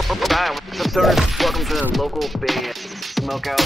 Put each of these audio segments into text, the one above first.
What's up, stoners? Welcome to the local Band Smokeout.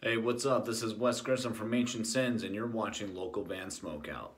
Hey, what's up? This is Wes Grissom from Ancient Sins, and you're watching Local Band Smokeout.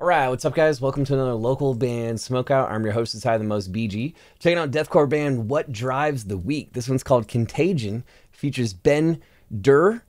All right, what's up, guys? Welcome to another local band smokeout. I'm your host, Ty the Most BG. Checking out deathcore band What Drives the Weak. This one's called Contagion. Features Ben Duerr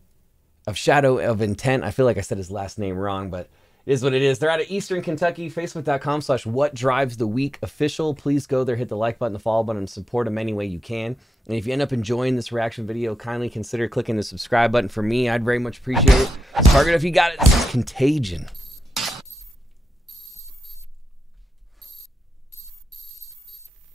of Shadow of Intent. I feel like I said his last name wrong, but it is what it is. They're out of Eastern Kentucky. Facebook.com slash What Drives the Weak official. Please go there, hit the like button, the follow button, and support them any way you can. And if you end up enjoying this reaction video, kindly consider clicking the subscribe button for me. I'd very much appreciate it. Target if you got it. Contagion.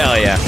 Hell yeah.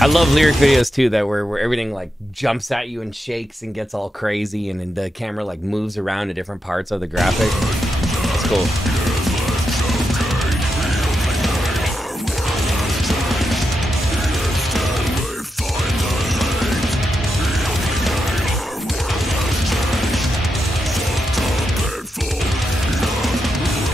I love lyric videos too that where, where everything like jumps at you and shakes and gets all crazy and then the camera like moves around to different parts of the graphic. That's cool.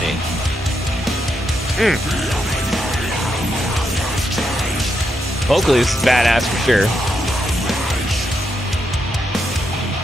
Nasty. Vocally, this is badass for sure.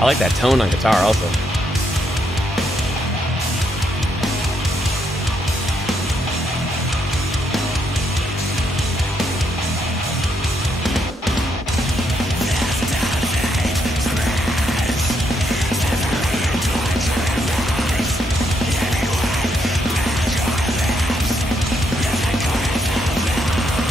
I like that tone on guitar also.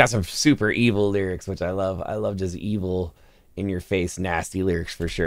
Got some super evil lyrics, which I love. I love just evil, in your face, nasty lyrics for sure.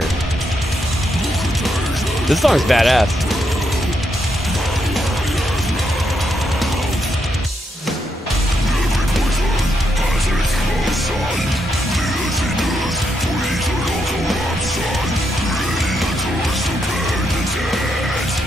This song's badass.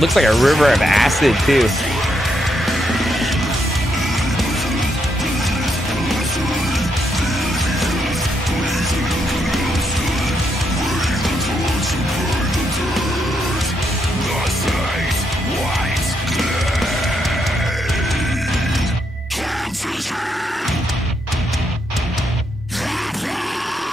Looks like a river of acid too.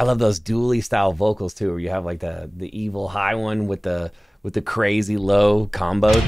I love those dually style vocals too, where you have like the the evil high one with the with the crazy low comboed.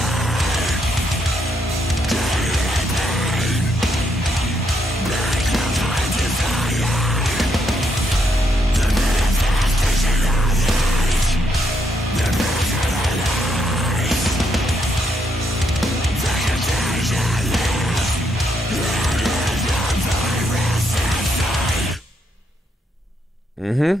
Mm-hmm.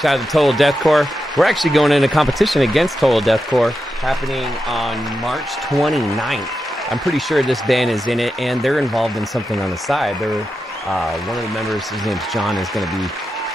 Shout out to Total Deathcore. We're actually going in a competition against Total Deathcore happening on March 29th. I'm pretty sure this band is in it, and they're involved in something on the side. They're uh, one of the members, his name's John, is going to be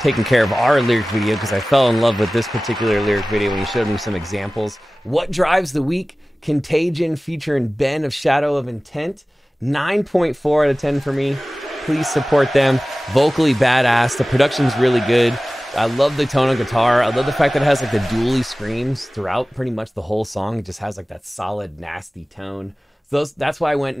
taking care of our lyric video because I fell in love with this particular lyric video when he showed me some examples. What drives the weak? Contagion featuring Ben of Shadow of Intent. 9.4 out of 10 for me. Please support them. Vocally badass. The production's really good. I love the tone of guitar. I love the fact that it has like the dually screams throughout pretty much the whole song. It just has like that solid, nasty tone. Those, that's why I went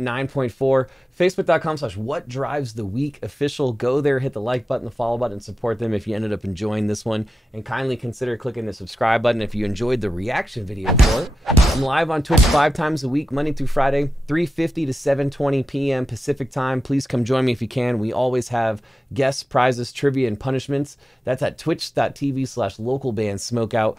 9.4. Facebook.com slash what drives the weak official. Go there, hit the like button, the follow button, and support them if you ended up enjoying this one. And kindly consider clicking the subscribe button if you enjoyed the reaction video for it. I'm live on Twitch five times a week, Monday through Friday, 3.50 to 7.20 p.m. Pacific time. Please come join me if you can. We always have guests, prizes, trivia, and punishments. That's at twitch.tv slash local band smokeout.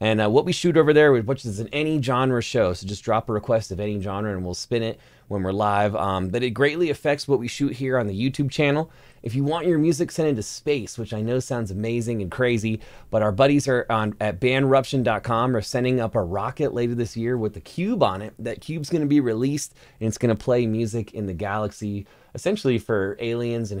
And uh, what we shoot over there, which is an any genre show. So just drop a request of any genre and we'll spin it when we're live. Um, but it greatly affects what we shoot here on the YouTube channel. If you want your music sent into space, which I know sounds amazing and crazy, but our buddies are on at bandruption.com are sending up a rocket later this year with the cube on it. That cube's going to be released and it's going to play music in the galaxy essentially for aliens and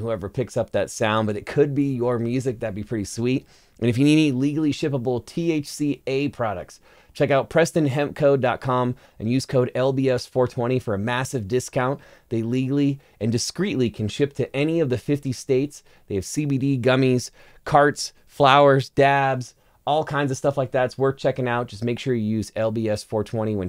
whoever picks up that sound, but it could be your music. That'd be pretty sweet. And if you need any legally shippable THCA products, check out PrestonHempCo.com and use code LBS420 for a massive discount. They legally and discreetly can ship to any of the 50 states. They have CBD gummies, carts, flowers, dabs, all kinds of stuff like that. It's worth checking out. Just make sure you use LBS420 when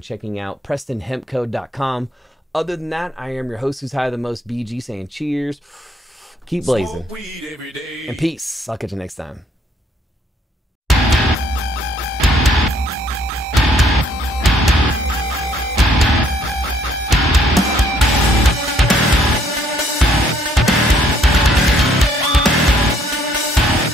checking out PrestonHempCo.com. Other than that, I am your host who's high the most BG saying cheers, keep blazing, and peace. I'll catch you next time.